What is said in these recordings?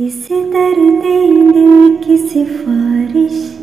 इसे दर्द दिल की सिफारिश,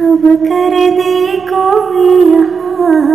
अब कर दे कोई यहाँ।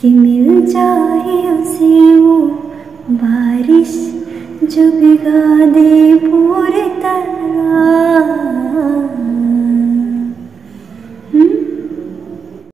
कि मिल जाए उसे वो बारिश, जो बिगा दे